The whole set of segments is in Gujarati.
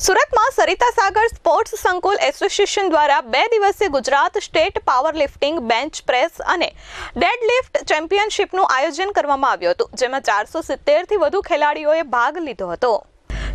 સુરતમાં સરિતા સાગર સ્પોર્ટ્સ સંકુલ એસોસિએશન દ્વારા બે દિવસીય Gujarat state power lifting bench press અને ડેડ લિફ્ટ ચેમ્પિયનશિપનું આયોજન કરવામાં આવ્યું હતું, જેમાં ચારસો સિત્તેરથી વધુ ખેલાડીઓએ ભાગ લીધો હતો.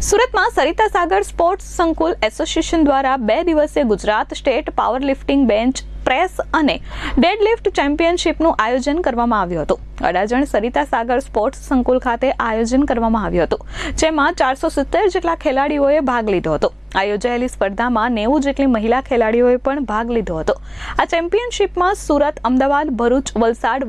સુરતમાં સરિતા સાગર સ્પોર્ટ્સ સંકુલ એસોસિએશન દ્વારા બે દિવસીય Gujarat state power lifting bench press અને ડેડલિફ્ટ ચેમ્પિયનશિપનું આયોજન કરવામાં આવ્યું હતું. અડાજણ સરિતા સાગર સ્પોર્ટ્સ સંકુલ ખાતે આયોજન કરવામાં આવ્યું હતું, જેમાં ચારસો સિત્તેર જેટલા ખેલાડીઓએ ભાગ લીધો હતો. આ યોજાયેલી સ્પર્ધામાં નેવું જેટલી મહિલા ખેલાડીઓએ પણ ભાગ લીધો હતો. આ ચેમ્પિયનશિપમાં સુરત, અમદાવાદ, ભરૂચ, વલસાડ,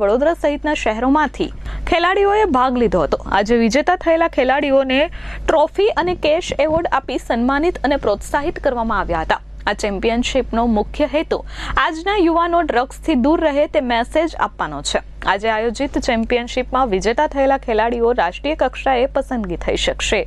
વડોદરા સહિતના શહેરોમાંથી ખેલાડીઓએ ભાગ લીધો હતો. આજે વિજેતા થયેલા ખેલાડીઓને ટ્રોફી અને કેશ એવોર્ડ આપી સન્માનિત અને પ્રોત્સાહિત કરવામાં આવ્યા હતા. આ ચેમ્પિયનશિપનો મુખ્ય હેતુ આજના યુવાનો ડ્રગ્સથી દૂર રહે તે મેસેજ આપવાનો છે. આજે આયોજિત ચેમ્પિયનશિપમાં વિજેતા થયેલા ખેલાડીઓ રાષ્ટ્રીય કક્ષાએ પસંદગી થઈ શકશે.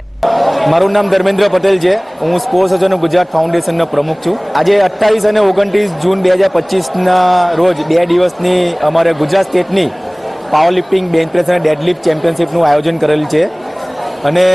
મારું નામ ધર્મેન્દ્ર પટેલ છે. હું સ્પોર્ટ્સ અને ગુજરાત ફાઉન્ડેશનનો પ્રમુખ છું. આજે અઠ્ઠાવીસ અને ઓગણત્રીસ જૂન બે હજાર પચીસના રોજ બે દિવસની અમારે ગુજરાત સ્ટેટની પાવર લિફ્ટિંગ બેન્ચ પ્રેસ અને ડેડલિફ્ટ ચેમ્પિયનશિપનું આયોજન કરેલ છે. અને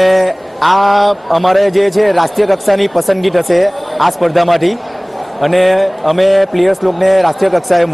આ અમારે જે છે રાષ્ટ્રીય કક્ષાની પસંદગી થશે. આ સ્પર્ધામાંથી અને અમે પ્લેયર્સ લોકોને રાષ્ટ્રીય કક્ષાએ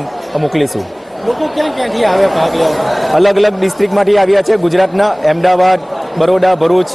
મોકલીશું. લોકો ક્યાં ક્યાંથી આવે ભાગ લેવા? અલગ અલગ ડિસ્ટ્રિક્ટમાંથી આવ્યા છે. ગુજરાતના અમદાવાદ બરોડા ભરૂચ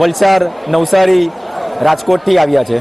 વલસાડ નવસારી રાજકોટથી આવ્યા છે.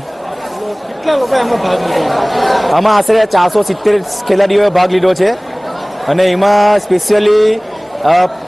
કેટલા લોકો એમાં ભાગ લીધો? આમાં આશરે ચારસો સિત્તેર ખેલાડીઓએ ભાગ લીધો છે. અને એમાં સ્પેશિયલી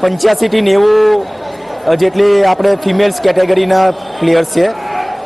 પંચ્યાસીથી નેવું જેટલી આપણે ફિમેલ્સ કેટેગરીના પ્લેયર્સ છે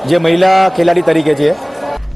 જે મહિલા ખેલાડી તરીકે છે.